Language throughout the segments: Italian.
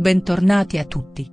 bentornati a tutti.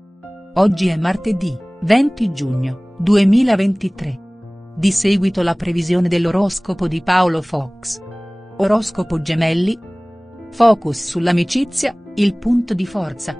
Oggi è martedì, 20 giugno, 2023. Di seguito la previsione dell'oroscopo di Paolo Fox. Oroscopo Gemelli. Focus sull'amicizia, il punto di forza.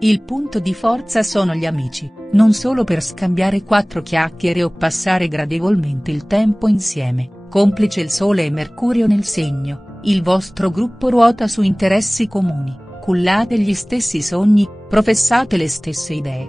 Il punto di forza sono gli amici, non solo per scambiare quattro chiacchiere o passare gradevolmente il tempo insieme, complice il Sole e Mercurio nel segno, il vostro gruppo ruota su interessi comuni cullate gli stessi sogni, professate le stesse idee.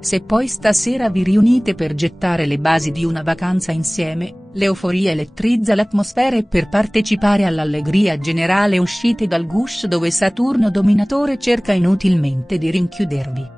Se poi stasera vi riunite per gettare le basi di una vacanza insieme, l'euforia elettrizza l'atmosfera e per partecipare all'allegria generale uscite dal gush dove Saturno dominatore cerca inutilmente di rinchiudervi.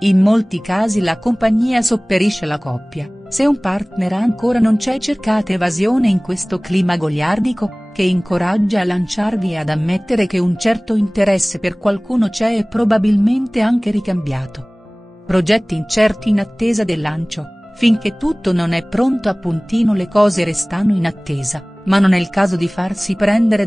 In molti casi la compagnia sopperisce la coppia, se un partner ancora non c'è cercate evasione in questo clima goliardico, che incoraggia a lanciarvi e ad ammettere che un certo interesse per qualcuno c'è e probabilmente anche ricambiato. Progetti incerti in attesa del lancio, finché tutto non è pronto a puntino le cose restano in attesa, ma non è il caso di farsi prendere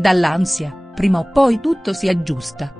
dall'ansia, prima o poi tutto si aggiusta.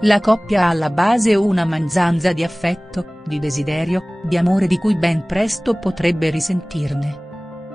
La coppia ha alla base una manzanza di affetto, di desiderio, di amore di cui ben presto potrebbe risentirne.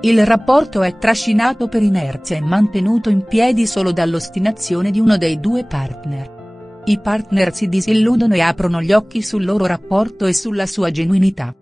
Il rapporto è trascinato per inerzia e mantenuto in piedi solo dall'ostinazione di uno dei due partner. I partner si disilludono e aprono gli occhi sul loro rapporto e sulla sua genuinità.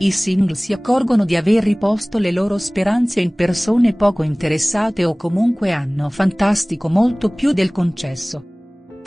I single si accorgono di aver riposto le loro speranze in persone poco interessate o comunque hanno fantastico molto più del concesso.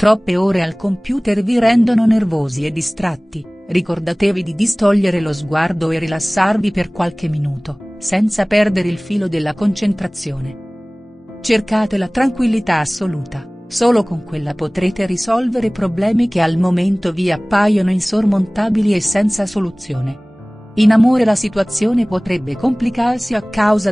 Troppe ore al computer vi rendono nervosi e distratti, ricordatevi di distogliere lo sguardo e rilassarvi per qualche minuto senza perdere il filo della concentrazione. Cercate la tranquillità assoluta, solo con quella potrete risolvere problemi che al momento vi appaiono insormontabili e senza soluzione. In amore la situazione potrebbe complicarsi a causa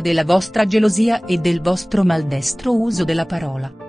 della vostra gelosia e del vostro maldestro uso della parola.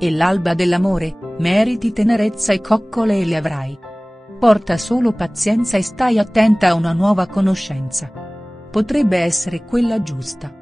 E l'alba dell'amore, meriti tenerezza e coccole e le avrai. Porta solo pazienza e stai attenta a una nuova conoscenza potrebbe essere quella giusta.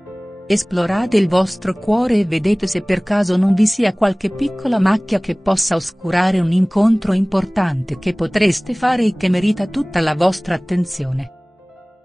Esplorate il vostro cuore e vedete se per caso non vi sia qualche piccola macchia che possa oscurare un incontro importante che potreste fare e che merita tutta la vostra attenzione.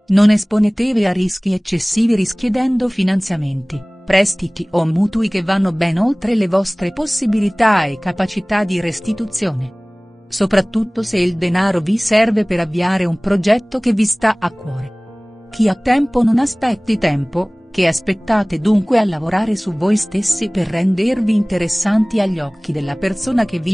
Non esponetevi a rischi eccessivi richiedendo finanziamenti, prestiti o mutui che vanno ben oltre le vostre possibilità e capacità di restituzione. Soprattutto se il denaro vi serve per avviare un progetto che vi sta a cuore. Chi ha tempo non aspetti tempo, che aspettate dunque a lavorare su voi stessi per rendervi interessanti agli occhi della persona che vi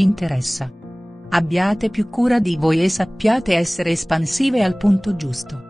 interessa. Abbiate più cura di voi e sappiate essere espansive al punto giusto.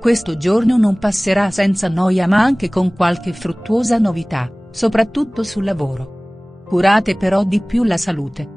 Questo giorno non passerà senza noia ma anche con qualche fruttuosa novità, soprattutto sul lavoro. Curate però di più la salute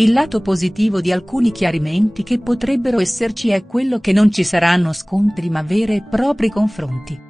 il lato positivo di alcuni chiarimenti che potrebbero esserci è quello che non ci saranno scontri ma veri e propri confronti.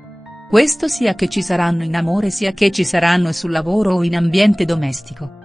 Questo sia che ci saranno in amore sia che ci saranno sul lavoro o in ambiente domestico.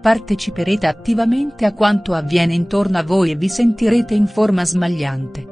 Parteciperete attivamente a quanto avviene intorno a voi e vi sentirete in forma smagliante.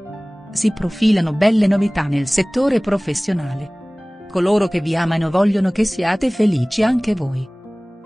Si profilano belle novità nel settore professionale. Coloro che vi amano vogliono che siate felici anche voi.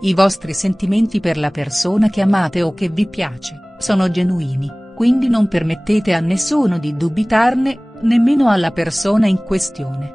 I vostri sentimenti per la persona che amate o che vi piace, sono genuini, quindi non permettete a nessuno di dubitarne, nemmeno alla persona in questione.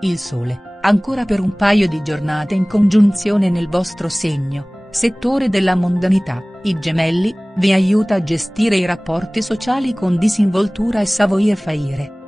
Il Sole, ancora per un paio di giornate in congiunzione nel vostro segno, settore della mondanità, i gemelli, vi aiuta a gestire i rapporti sociali con disinvoltura e savoir-faire.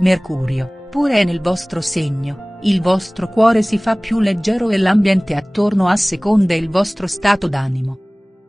Mercurio, pure è nel vostro segno, il vostro cuore si fa più leggero e l'ambiente attorno a seconda il vostro stato d'animo.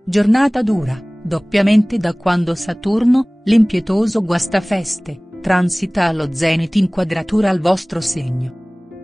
Giornata dura, doppiamente da quando Saturno, l'impietoso guastafeste, transita allo zenit in quadratura al vostro segno.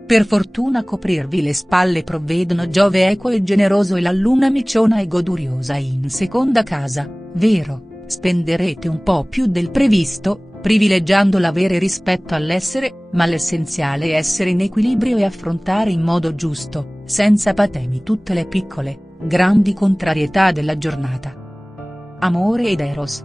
Per fortuna coprirvi le spalle provvedono Giove equo e generoso e la luna miciona e goduriosa in seconda casa, vero, spenderete un po' più del previsto, privilegiando l'avere rispetto all'essere, ma l'essenziale è essere in equilibrio e affrontare in modo giusto, senza patemi tutte le piccole, grandi contrarietà della giornata. Amore ed Eros.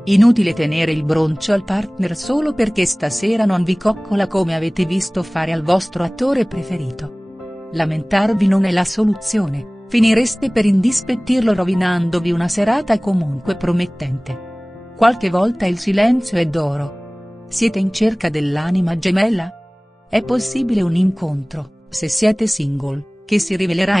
Inutile tenere il broncio al partner solo perché stasera non vi coccola come avete visto fare al vostro attore preferito. Lamentarvi non è la soluzione, finireste per indispettirlo rovinandovi una serata comunque promettente. qualche volta il silenzio è d'oro. Siete in cerca dell'anima gemella? È possibile un incontro, se siete single, che si rivelerà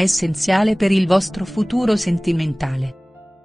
essenziale per il vostro futuro sentimentale.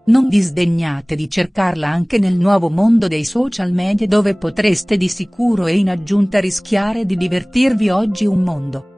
Non disdegnate di cercarla anche nel nuovo mondo dei social media dove potreste di sicuro e in aggiunta rischiare di divertirvi oggi un mondo.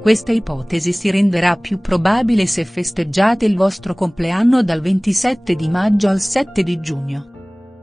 Questa ipotesi si renderà più probabile se festeggiate il vostro compleanno dal 27 di maggio al 7 di giugno.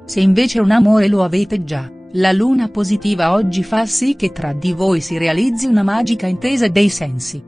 Se invece un amore lo avete già, la luna positiva oggi fa sì che tra di voi si realizzi una magica intesa dei sensi.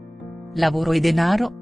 Lavoro e denaro,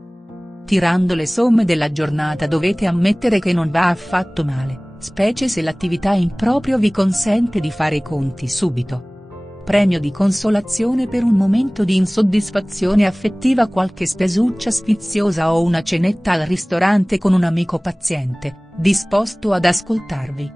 Tirando le somme della giornata dovete ammettere che non va affatto male, specie se l'attività in proprio vi consente di fare i conti subito. Premio di consolazione per un momento di insoddisfazione affettiva qualche spesuccia sfiziosa o una cenetta al ristorante con un amico paziente, disposto ad ascoltarvi.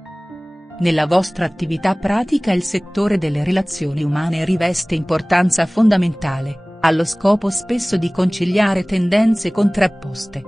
Nella vostra attività pratica il settore delle relazioni umane riveste importanza fondamentale allo scopo spesso di conciliare tendenze contrapposte.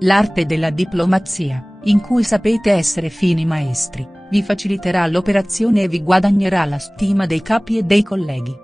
L'arte della diplomazia, in cui sapete essere fini maestri, vi faciliterà l'operazione e vi guadagnerà la stima dei capi e dei colleghi.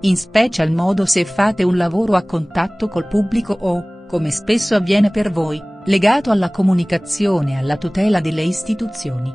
In special modo se fate un lavoro a contatto col pubblico o, come spesso avviene per voi, legato alla comunicazione e alla tutela delle istituzioni.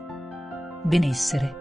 Benessere.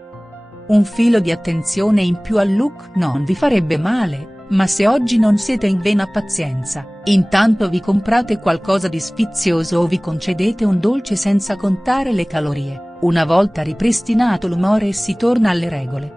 Un filo di attenzione in più al look non vi farebbe male, ma se oggi non siete in vena pazienza, intanto vi comprate qualcosa di sfizioso o vi concedete un dolce senza contare le calorie, una volta ripristinato l'umore si torna alle regole.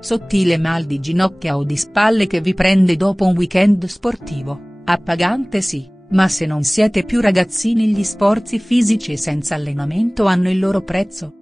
Sottile mal di ginocchia o di spalle che vi prende dopo un weekend sportivo, appagante sì, ma se non siete più ragazzini gli sforzi fisici senza allenamento hanno il loro prezzo.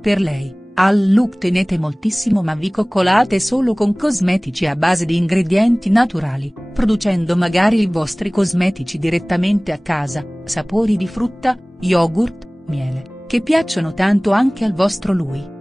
Per lei al look tenete moltissimo ma vi coccolate solo con cosmetici a base di ingredienti naturali, producendo magari i vostri cosmetici direttamente a casa, sapori di frutta, yogurt, miele, che piacciono tanto anche al vostro lui.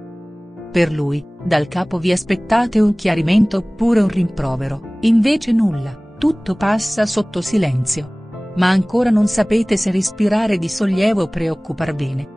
Per lui, dal capo vi aspettate un chiarimento oppure un rimprovero, invece nulla, tutto passa sotto silenzio. Ma ancora non sapete se respirare di sollievo o preoccuparvene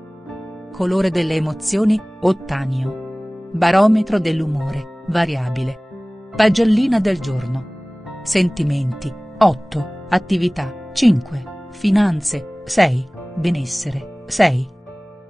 colore delle emozioni, ottanio. Barometro dell'umore, variabile. Pagellina del giorno. Sentimenti, 8, attività, 5, finanze, 6, benessere, 6.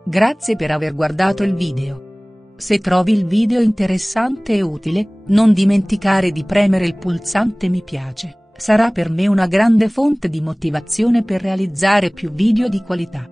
Grazie per aver guardato il video. Se trovi il video interessante e utile, non dimenticare di premere il pulsante mi piace, sarà per me una grande fonte di motivazione per realizzare più video di qualità.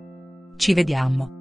Ci vediamo.